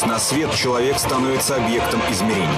появившись на свет, человек становится объектом измерений.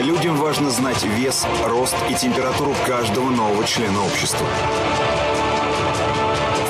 Людям важно знать вес, рост и температуру каждого нового члена общества.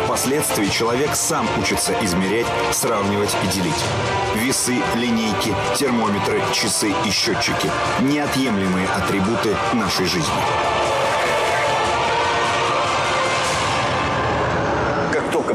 Впоследствии человек сам учится измерять, сравнивать и делить. Весы, линейки, термометры, часы и счетчики – неотъемлемые атрибуты нашей жизни.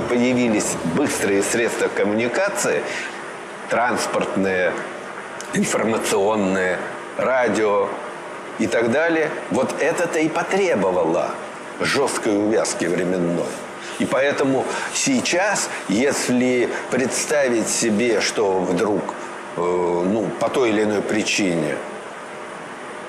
Появились быстрые средства коммуникации, транспортные, информационные, радио и так далее, вот это-то и потребовало жесткой увязки временной. И поэтому сейчас, если представить себе, что вдруг, э, ну, по той или иной причине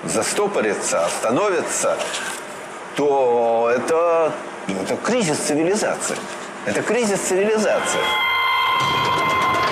застопорится, остановится, то это, ну, это кризис цивилизации. Это кризис цивилизации.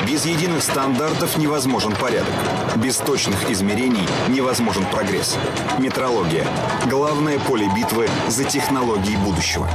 Без единых стандартов невозможен порядок. Без точных измерений невозможен прогресс. Метрология – главное поле битвы за технологии будущего.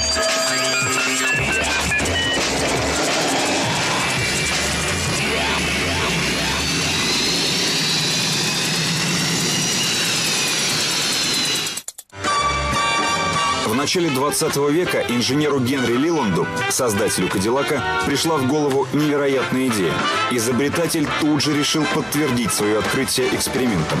Начале 20 века инженеру Генри Лиланду, создателю Кадиллака, пришла в голову невероятная идея. Изобретатель тут же решил подтвердить свое открытие экспериментом.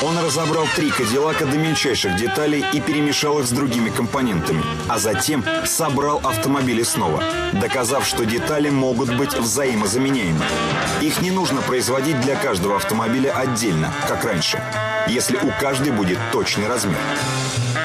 Он разобрал три Кадиллака до мельчайших деталей и перемешал их с другими компонентами, а затем собрал автомобили снова, доказав, что детали могут быть взаимозаменяемы. Их не нужно производить для каждого автомобиля отдельно, как раньше, если у каждой будет точный размер.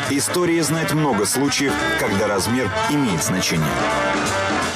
История знает много случаев, когда размер имеет значение.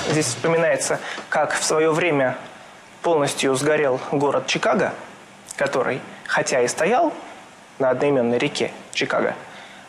Здесь вспоминается, как в свое время полностью сгорел город Чикаго, который, хотя и стоял на одноименной реке Чикаго,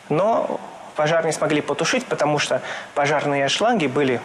но пожар не смогли потушить, потому что пожарные шланги были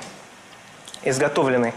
изготовлены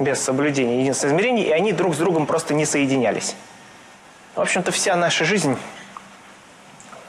без соблюдения единства измерений, и они друг с другом просто не соединялись. В общем-то, вся наша жизнь,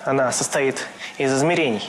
она состоит из измерений.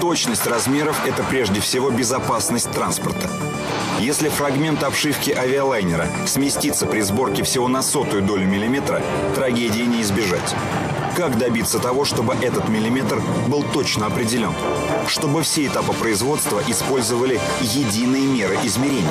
Точность размеров – это прежде всего безопасность транспорта. Если фрагмент обшивки авиалайнера сместится при сборке всего на сотую долю миллиметра, трагедии не избежать. Как добиться того, чтобы этот миллиметр был точно определен? Чтобы все этапы производства использовали единые меры измерений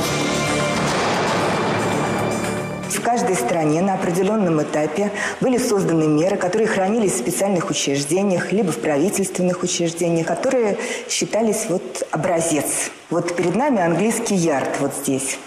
каждой стране на определенном этапе были созданы меры, которые хранились в специальных учреждениях, либо в правительственных учреждениях, которые считались вот образец. Вот перед нами английский ярд вот здесь.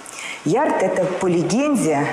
Ярд – это по легенде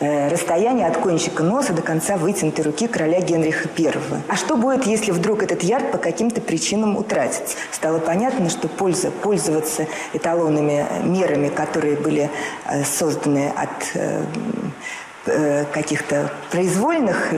расстояние от кончика носа до конца вытянутой руки короля Генриха I. А что будет, если вдруг этот ярд по каким-то причинам утратится? Стало понятно, что польза, пользоваться эталонными мерами, которые были э, созданы от э, каких-то произвольных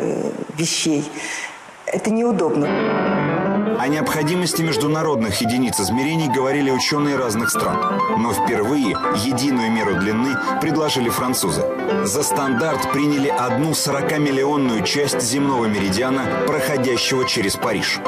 вещей, это неудобно. О необходимости международных единиц измерений говорили ученые разных стран. Но впервые единую меру длины предложили французы. За стандарт приняли одну 40-миллионную часть земного меридиана, проходящего через Париж.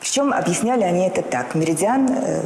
Причем объясняли они это так. Меридиан э,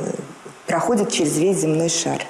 проходит через весь земной шар.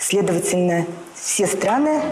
Следовательно, все страны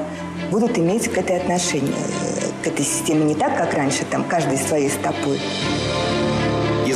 будут иметь к этой отношение, э, к этой системе не так, как раньше, там каждый своей стопой.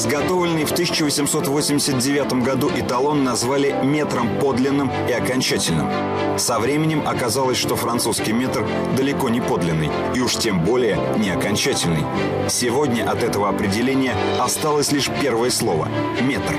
Изготовленный в 1889 году эталон назвали метром подлинным и окончательным. Со временем оказалось, что французский метр далеко не подлинный, и уж тем более не окончательный. Сегодня от этого определения осталось лишь первое слово – метр.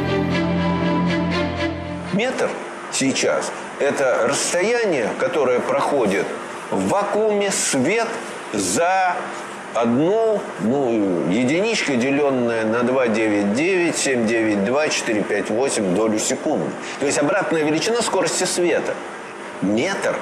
Метр сейчас – это расстояние, которое проходит в вакууме свет за одну ну, единичка, деленная на 2,99, 7,92, 4,58 долю секунды. То есть обратная величина скорости света. Метр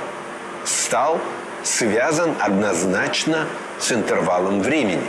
стал связан однозначно с интервалом времени.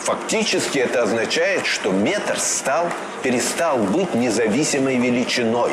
Фактически это означает, что метр стал, перестал быть независимой величиной.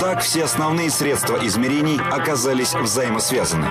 Так все основные средства измерений оказались взаимосвязаны.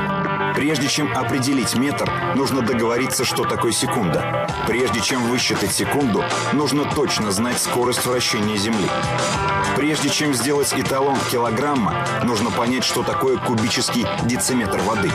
Прежде чем определить метр, нужно договориться, что такое секунда. Прежде чем высчитать секунду, нужно точно знать скорость вращения Земли. Прежде чем сделать эталон килограмма, нужно понять, что такое кубический дециметр воды.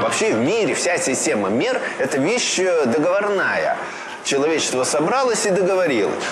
Вообще в мире вся система мер – это вещь э, договорная. Человечество собралось и договорилось.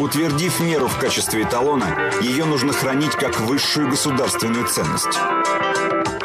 Утвердив меру в качестве эталона, ее нужно хранить как высшую государственную ценность.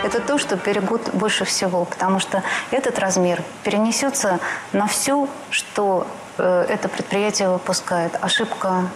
Это то, что берегут больше всего, потому что этот размер перенесется на все, что э, это предприятие выпускает. Ошибка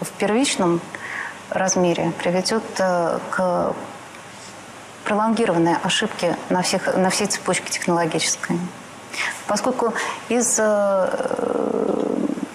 в первичном размере приведет э, к пролонгированной ошибке на, всех, на всей цепочке технологической. Поскольку из э,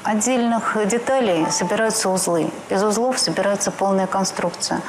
отдельных деталей собираются узлы, из узлов собирается полная конструкция.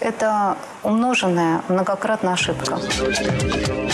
Это умноженная многократная ошибка.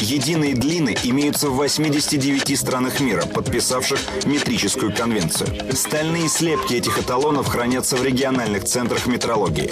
Единые длины имеются в 89 странах мира, подписавших метрическую конвенцию. Стальные слепки этих эталонов хранятся в региональных центрах метрологии.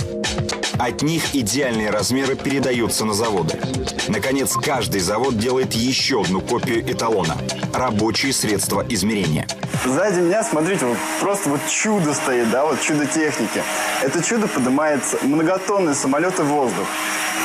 От них идеальные размеры передаются на заводы. Наконец, каждый завод делает еще одну копию эталона – рабочие средства измерения. Сзади меня, смотрите, вот просто вот чудо стоит, да, вот чудо техники. Это чудо поднимается многотонные самолеты в воздух.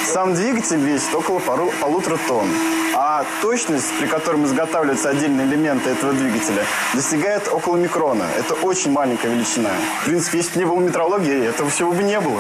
Сам двигатель весит около пару, полутора тонн. А точность, при которой изготавливаются отдельные элементы этого двигателя, достигает около микрона. Это очень маленькая величина. В принципе, если бы не было метрологии, этого всего бы не было.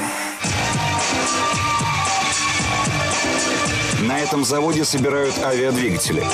На этом заводе собирают авиадвигатели.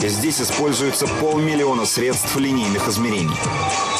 Здесь используется полмиллиона средств линейных измерений.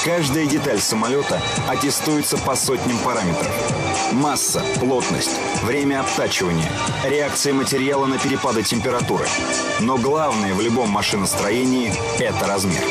Каждая деталь самолета аттестуется по сотням параметров. Масса, плотность, время обтачивания, реакция материала на перепады температуры. Но главное в любом машиностроении – это размер.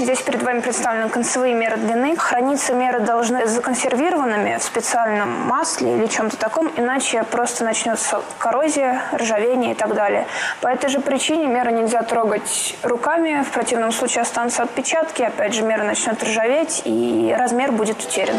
Здесь перед вами представлены концевые меры длины. Храниться меры должны законсервированными в специальном масле или чем-то таком, иначе просто начнется коррозия, ржавение и так далее. По этой же причине меры нельзя трогать руками, в противном случае останутся отпечатки, опять же мера начнет ржаветь и размер будет утерян.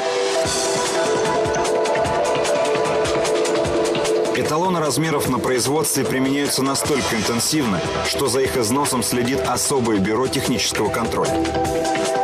Эталоны размеров на производстве применяются настолько интенсивно, что за их износом следит особое бюро технического контроля.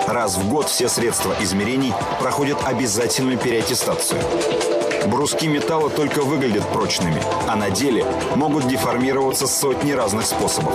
Раз в год все средства измерений проходят обязательную переаттестацию. Бруски металла только выглядят прочными, а на деле могут деформироваться сотни разных способов.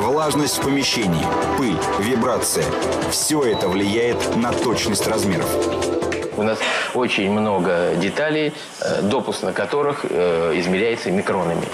Влажность в помещении, пыль, вибрация – все это влияет на точность размеров. У нас очень много деталей, э, допуск на которых э, измеряется микронами.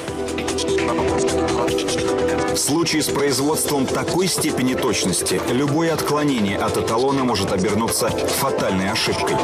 В случае с производством такой степени точности, любое отклонение от эталона может обернуться фатальной ошибкой.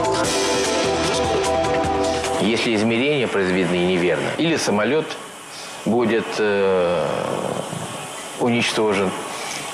Если измерения произведены неверно, или самолет будет э, уничтожен,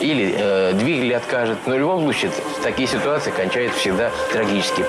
или э, двигатель откажет. Но в любом случае такие ситуации кончаются всегда трагически.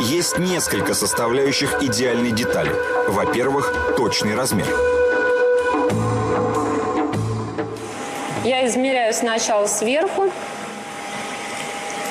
Есть несколько составляющих идеальной детали. Во-первых, точный размер. Я измеряю сначала сверху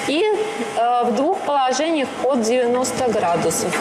и э, в двух положениях под 90 градусов.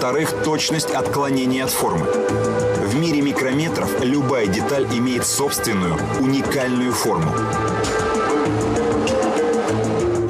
Во-вторых, точность отклонения от формы. В мире микрометров любая деталь имеет собственную, уникальную форму.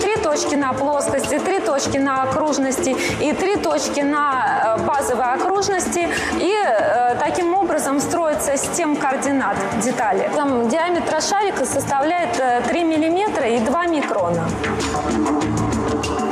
Три точки на плоскости, три точки на окружности и три точки на э, базовой окружности. И э, таким образом строится система координат детали. Там диаметр шарика составляет э, 3 миллиметра и 2 микрона.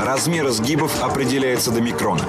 Размер сгибов определяется до микрона.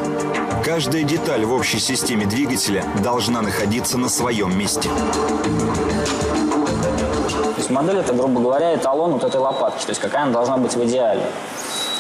Каждая деталь в общей системе двигателя должна находиться на своем месте. То есть модель это, грубо говоря, эталон вот этой лопатки, то есть какая она должна быть в идеале.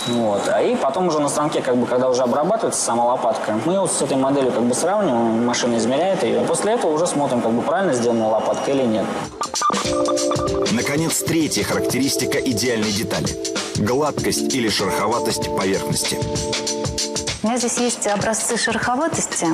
Вот. А и потом уже на станке, как бы, когда уже обрабатывается сама лопатка, мы вот с этой моделью как бы сравниваем, машина измеряет ее, а после этого уже смотрим, как бы правильно сделана лопатка или нет. Наконец, третья характеристика идеальной детали – гладкость или шероховатость поверхности. У меня здесь есть образцы шероховатости.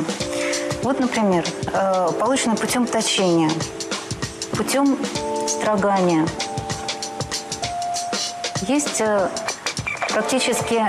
Вот, например, э, полученные путем точения, путем строгания. Есть э, практически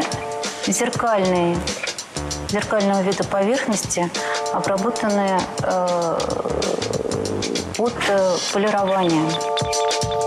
зеркальные, зеркального вида поверхности обработаны под э, полированием.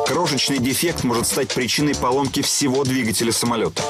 Крошечный дефект может стать причиной поломки всего двигателя самолета.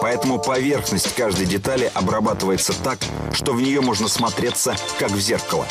Поэтому поверхность каждой детали обрабатывается так, что в нее можно смотреться, как в зеркало.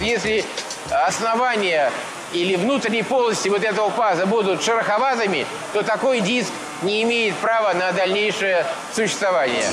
Если основание или внутренние полости вот этого паза будут шероховатыми, то такой диск не имеет права на дальнейшее существование.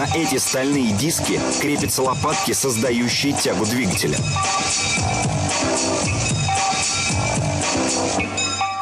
На эти стальные диски крепятся лопатки, создающие тягу двигателя.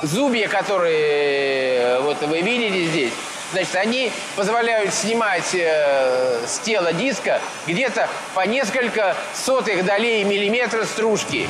Зубья, которые э, вот вы видите здесь, значит, они позволяют снимать э, с тела диска где-то по несколько сотых долей миллиметра стружки.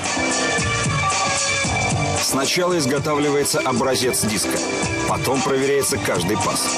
Сначала изготавливается образец диска, потом проверяется каждый паз.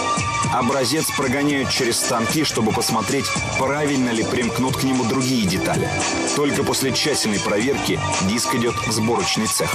Образец прогоняют через станки, чтобы посмотреть, правильно ли примкнут к нему другие детали. Только после тщательной проверки диск идет в сборочный цех.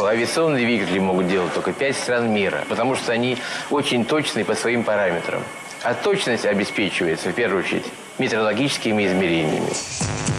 Авиационные двигатели могут делать только 5 стран мира, потому что они очень точны по своим параметрам. А точность обеспечивается, в первую очередь, метрологическими измерениями.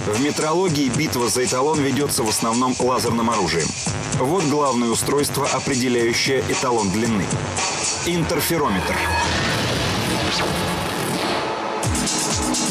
В метрологии битва за эталон ведется в основном лазерным оружием. Вот главное устройство, определяющее эталон длины. Интерферометр.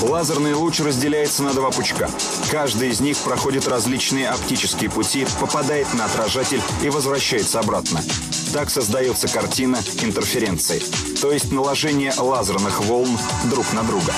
Лазерный луч разделяется на два пучка. Каждый из них проходит различные оптические пути, попадает на отражатель и возвращается обратно. Так создается картина интерференции, то есть наложение лазерных волн друг на друга.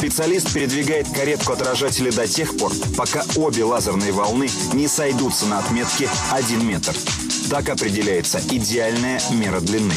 Специалист передвигает каретку отражателя до тех пор, пока обе лазерные волны не сойдутся на отметке 1 метр. Так определяется идеальная мера длины.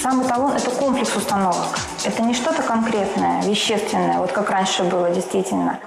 Сам эталон – это комплекс установок. Это не что-то конкретное, вещественное, вот как раньше было действительно.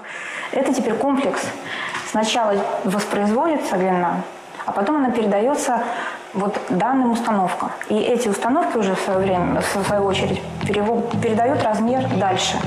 Это теперь комплекс. Сначала воспроизводится длина, а потом она передается вот данным установкам. И эти установки уже в свое время, в свою очередь, передают размер дальше.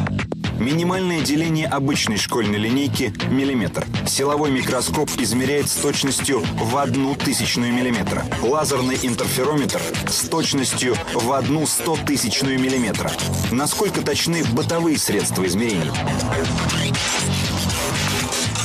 Минимальное деление обычной школьной линейки – миллиметр. Силовой микроскоп измеряет с точностью в одну тысячную миллиметра. Лазерный интерферометр с точностью в одну сто тысячную миллиметра. Насколько точны бытовые средства измерений?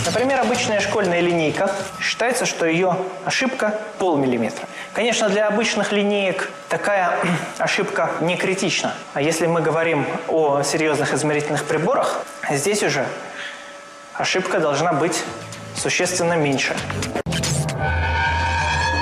Например, обычная школьная линейка. Считается, что ее ошибка полмиллиметра. Конечно, для обычных линеек такая ошибка не критична. А если мы говорим о серьезных измерительных приборах, здесь уже ошибка должна быть существенно меньше.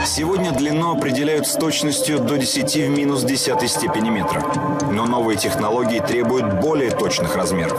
Сегодня длину определяют с точностью до 10 в минус 10 степени метра. Но новые технологии требуют более точных размеров.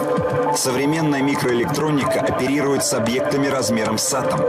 Современная микроэлектроника оперирует с объектами размером с атом.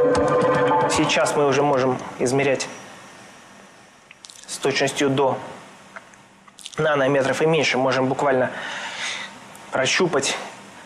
Сейчас мы уже можем измерять точностью до нанометров и меньше. Можем буквально прощупать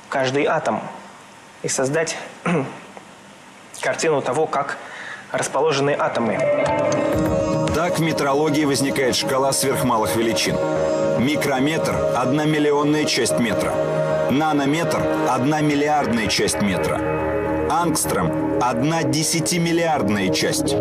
каждый атом и создать картину того, как расположены атомы. Так в метрологии возникает шкала сверхмалых величин. Микрометр – одна миллионная часть метра. Нанометр – одна миллиардная часть метра. Ангстром – одна десятимиллиардная часть.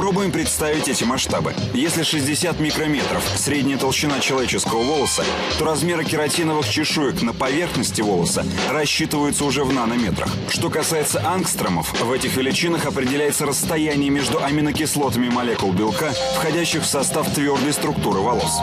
Попробуем представить эти масштабы. Если 60 микрометров – средняя толщина человеческого волоса, то размеры кератиновых чешуек на поверхности волоса рассчитываются уже в нанометрах. Что касается ангстромов, в этих величинах определяется расстояние между аминокислотами молекул белка, входящих в состав твердой структуры волос.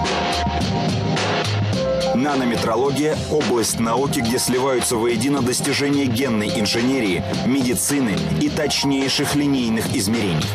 Нанометрология – область науки, где сливаются воедино достижения генной инженерии, медицины и точнейших линейных измерений.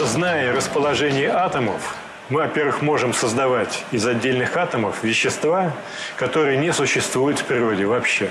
Зная расположение атомов, мы, во-первых, можем создавать из отдельных атомов вещества, которые не существуют в природе вообще.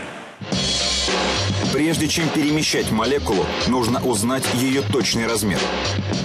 Прежде чем перемещать молекулу, нужно узнать ее точный размер.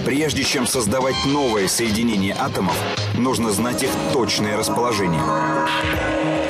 Прежде чем создавать новое соединение атомов, нужно знать их точное расположение.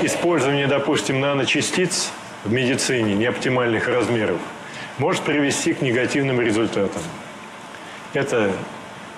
Использование, допустим, наночастиц в медицине неоптимальных размеров может привести к негативным результатам. Это,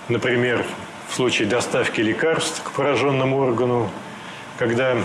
например, в случае доставки лекарств к пораженному органу, когда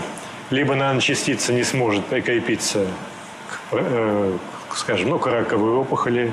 либо наночастица не сможет прикрепиться к, э, скажем, ну, к раковой опухоли,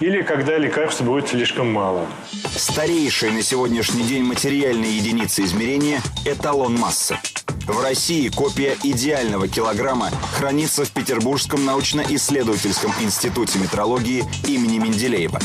или когда лекарств будет слишком мало. Старейшая на сегодняшний день материальная единица измерения – эталон массы. В России копия идеального килограмма хранится в Петербургском научно-исследовательском институте метрологии имени Менделеева.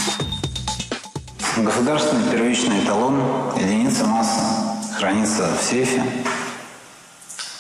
Государственный первичный эталон единица массы хранится в сейфе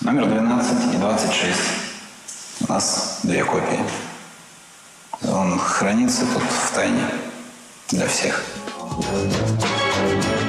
номер 12 и 26. У нас две копии. Хранится тут в тайне для всех.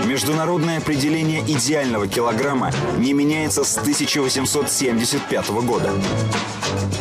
Международное определение идеального килограмма не меняется с 1875 года.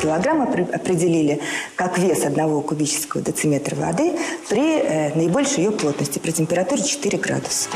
Килограмм определили как вес одного кубического дециметра воды при э, наибольшей ее плотности, при температуре 4 градуса.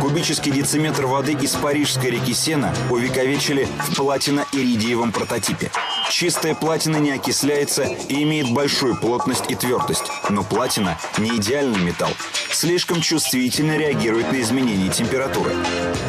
Кубический дециметр воды из парижской реки Сена увековечили в платино-иридиевом прототипе. Чистая платина не окисляется и имеет большую плотность и твердость, но платина не идеальный металл. Слишком чувствительно реагирует на изменение температуры.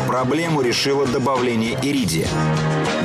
Проблему решило добавление иридия.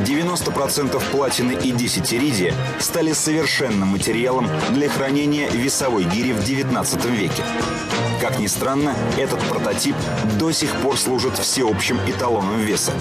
90% платины и 10 иридия стали совершенным материалом для хранения весовой гири в 19 веке. Как ни странно, этот прототип до сих пор служит всеобщим эталоном веса.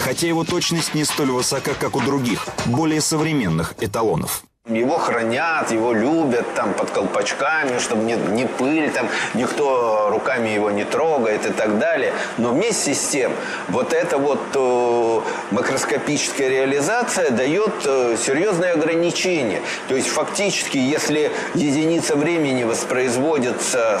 Хотя его точность не столь высока, как у других, более современных эталонов. Его хранят, его любят там под колпачками, чтобы не, не пыль, там никто руками его не трогает и так далее. Но вместе с тем вот эта вот э, макроскопическая реализация дает э, серьезные ограничения. То есть фактически, если единица времени воспроизводится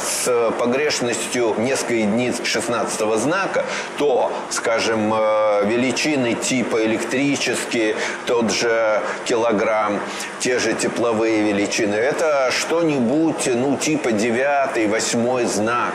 с погрешностью несколько единиц 16 знака, то, скажем, э, величины типа электрические, тот же килограмм, те же тепловые величины. Это что-нибудь, ну, типа девятый, восьмой знак.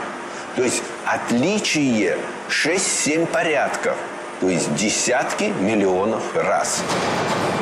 То есть отличие 6-7 порядков. То есть десятки миллионов раз.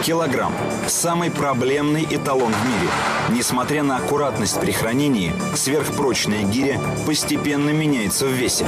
Килограмм – самый проблемный эталон в мире. Несмотря на аккуратность при хранении, сверхпрочная гиря постепенно меняется в весе.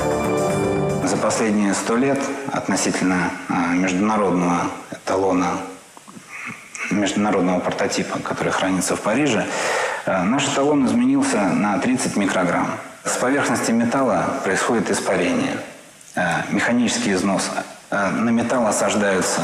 За последние сто лет относительно а, международного эталона международного прототипа, который хранится в Париже, э, наш эталон изменился на 30 микрограмм. С поверхности металла происходит испарение, э, механический износ. Э, на металл осаждаются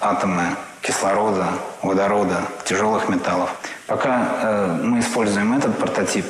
атомы кислорода, водорода, тяжелых металлов. Пока мы используем этот прототип,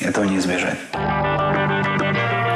этого не избежать.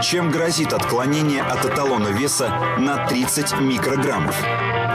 Чем грозит отклонение от эталона веса на 30 микрограммов?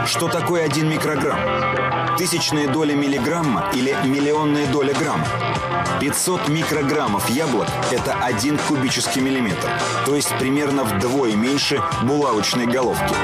Что такое 1 микрограмм? Тысячная доля миллиграмма или миллионная доля грамма? 500 микрограммов яблок – это 1 кубический миллиметр, то есть примерно вдвое меньше булавочной головки.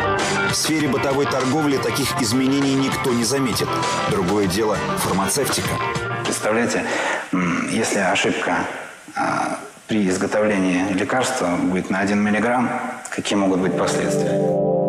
В сфере бытовой торговли таких изменений никто не заметит. Другое дело – фармацевтика. Представляете, если ошибка а, при изготовлении лекарства будет на 1 миллиграмм, какие могут быть последствия?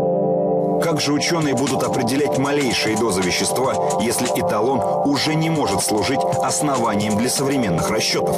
Как же ученые будут определять малейшие дозы вещества, если эталон уже не может служить основанием для современных расчетов?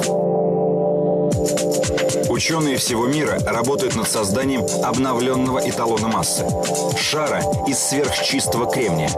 Ученые всего мира работают над созданием обновленного эталона массы – шара из сверхчистого кремния.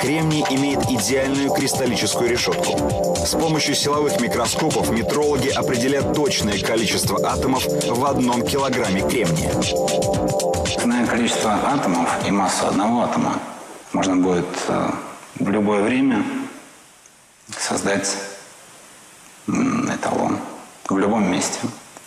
Кремний имеет идеальную кристаллическую решетку. С помощью силовых микроскопов метрологи определят точное количество атомов в одном килограмме кремния. Зная количество атомов и массу одного атома, можно будет э, в любое время создать эталон в любом месте,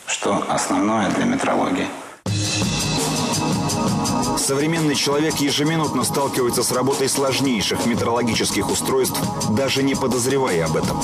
что основное для метрологии. Современный человек ежеминутно сталкивается с работой сложнейших метрологических устройств, даже не подозревая об этом.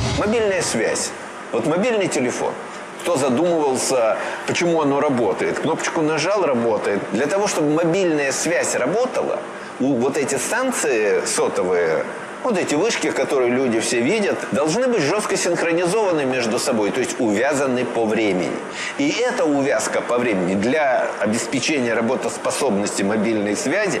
Мобильная связь. Вот мобильный телефон – кто задумывался, почему оно работает. Кнопочку нажал, работает. Для того, чтобы мобильная связь работала, вот эти станции сотовые, вот эти вышки, которые люди все видят, должны быть жестко синхронизованы между собой, то есть увязаны по времени. И эта увязка по времени для обеспечения работоспособности мобильной связи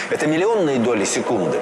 – это миллионные доли секунды.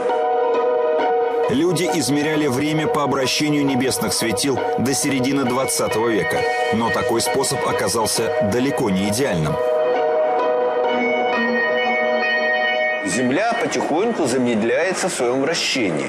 Люди измеряли время по обращению небесных светил до середины 20 века. Но такой способ оказался далеко не идеальным. Земля потихоньку замедляется в своем вращении.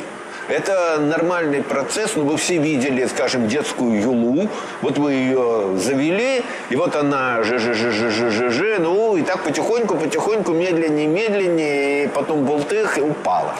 Это нормальный процесс. Ну, вы все видели, скажем, детскую юлу. Вот вы ее завели, и вот она ж ж ж ж ж ж ж ну и так потихоньку, потихоньку, медленнее, медленнее, и потом болтых и упала.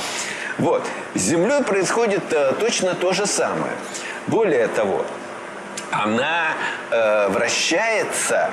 Вот. С Землей происходит э, точно то же самое. Более того, она э, вращается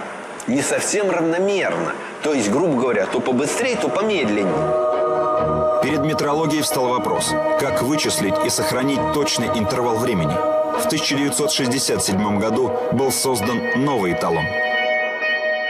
не совсем равномерно. То есть, грубо говоря, то побыстрее, то помедленнее. Перед метрологией встал вопрос, как вычислить и сохранить точный интервал времени. В 1967 году был создан новый эталон –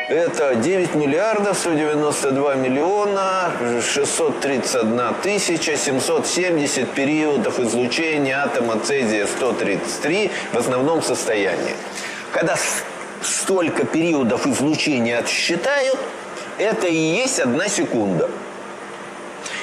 это 9 миллиардов 192 миллиона 631 тысяча 770 периодов излучения атома цезия-133 в основном состоянии. Когда столько периодов излучения отсчитают, это и есть одна секунда.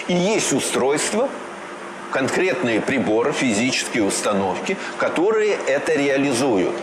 И есть устройство, конкретные приборы, физические установки, которые это реализуют.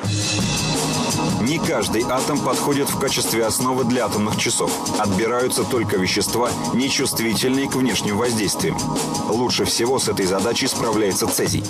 Не каждый атом подходит в качестве основы для атомных часов. Отбираются только вещества, нечувствительные к внешним воздействиям. Лучше всего с этой задачей справляется цезий.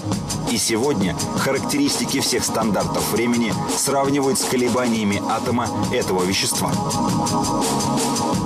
И сегодня характеристики всех стандартов времени сравнивают с колебаниями атома этого вещества.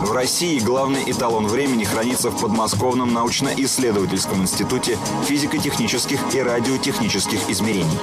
В России главный эталон времени хранится в Подмосковном научно-исследовательском институте физико-технических и радиотехнических измерений.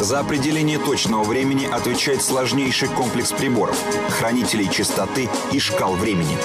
За определение точного времени отвечает сложнейший комплекс приборов, хранителей частоты и шкал времени.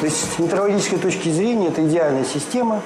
То есть с метеорологической точки зрения это идеальная система,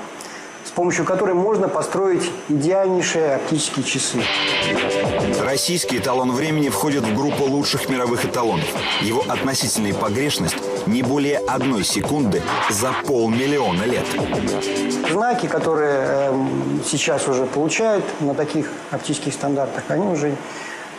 с помощью которой можно построить идеальнейшие оптические часы. Российский эталон времени входит в группу лучших мировых эталонов. Его относительная погрешность не более одной секунды за полмиллиона лет. Знаки, которые э, сейчас уже получают на таких оптических стандартах, они уже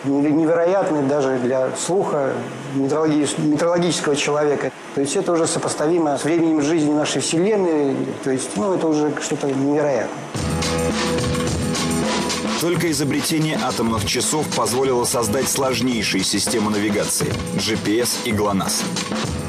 невероятны даже для слуха метеорологического человека. То есть это уже сопоставимо с временем жизни нашей Вселенной. То есть, ну, это уже что-то невероятное. Только изобретение атомных часов позволило создать сложнейшие системы навигации – GPS и GLONASS.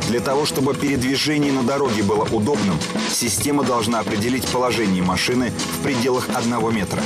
Для того, чтобы передвижение на дороге было удобным, система должна определить положение машины в пределах одного метра.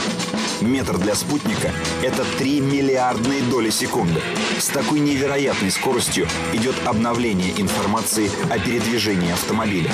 Метр для спутника – это 3 миллиардные доли секунды. С такой невероятной скоростью идет обновление информации о передвижении автомобиля.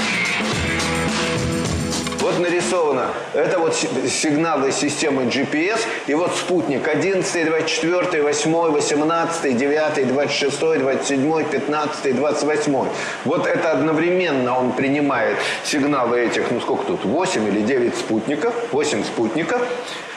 Вот нарисовано. Это вот сигналы системы GPS. И вот спутник 11, 24, 8, 18, 9, 26, 27, 15, 28. Вот это одновременно он принимает сигналы этих, ну сколько тут, 8 или 9 спутников, 8 спутников.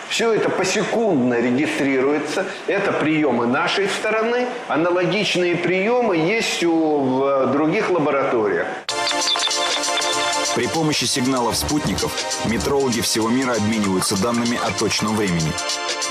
Все это посекундно регистрируется. Это приемы нашей стороны. Аналогичные приемы есть у, в других лабораториях. При помощи сигналов спутников метрологи всего мира обмениваются данными о точном времени.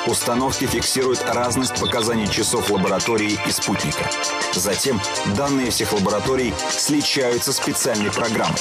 Установки фиксируют разность показаний часов лаборатории и спутника. Затем данные всех лабораторий сличаются специальной программой.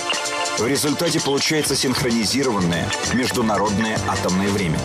В результате получается синхронизированное международное атомное время.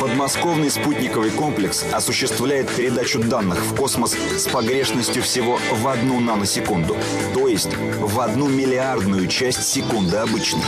Подмосковный спутниковый комплекс осуществляет передачу данных в космос с погрешностью всего в одну наносекунду, то есть в одну миллиардную часть секунды обычной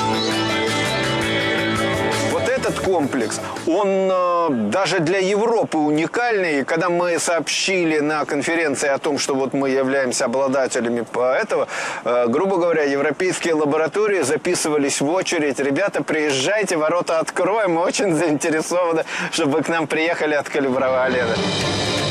этот комплекс, он э, даже для Европы уникальный. И когда мы сообщили на конференции о том, что вот мы являемся обладателями этого, э, грубо говоря, европейские лаборатории записывались в очередь. Ребята, приезжайте, ворота откроем, мы очень заинтересованы, чтобы к нам приехали, откалибровали это.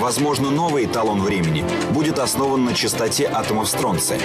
Возможно, новый эталон времени будет основан на частоте атомов стронция.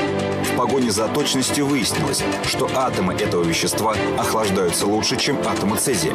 В погоне за точностью выяснилось, что атомы этого вещества охлаждаются лучше, чем атомы цезия.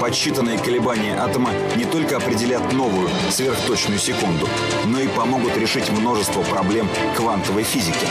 Подсчитанные колебания атома не только определят новую сверхточную секунду, но и помогут решить множество проблем квантовой физики.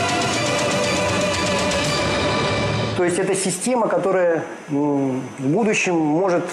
То есть это система, которая в будущем может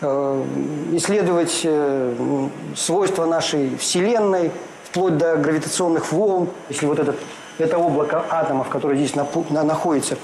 исследовать э, свойства нашей Вселенной, вплоть до гравитационных волн. Если вот этот, это облако атомов, которое здесь находится,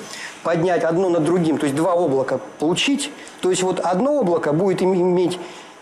поднять одно над другим, то есть два облака получить, то есть вот одно облако будет иметь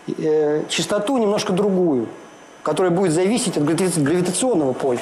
э, частоту немножко другую, которая будет зависеть от гравитационного поля.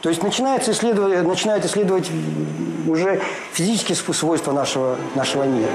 То есть начинается исследовать, начинают исследовать уже физические свойства нашего, нашего мира.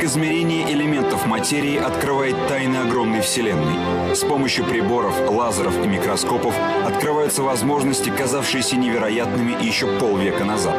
Так измерение элементов материи открывает тайны огромной Вселенной. С помощью приборов, лазеров и микроскопов открываются возможности, казавшиеся невероятными еще полвека назад.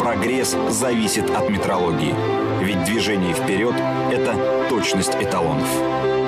Прогресс зависит от метрологии. Ведь движение вперед – это точность эталонов.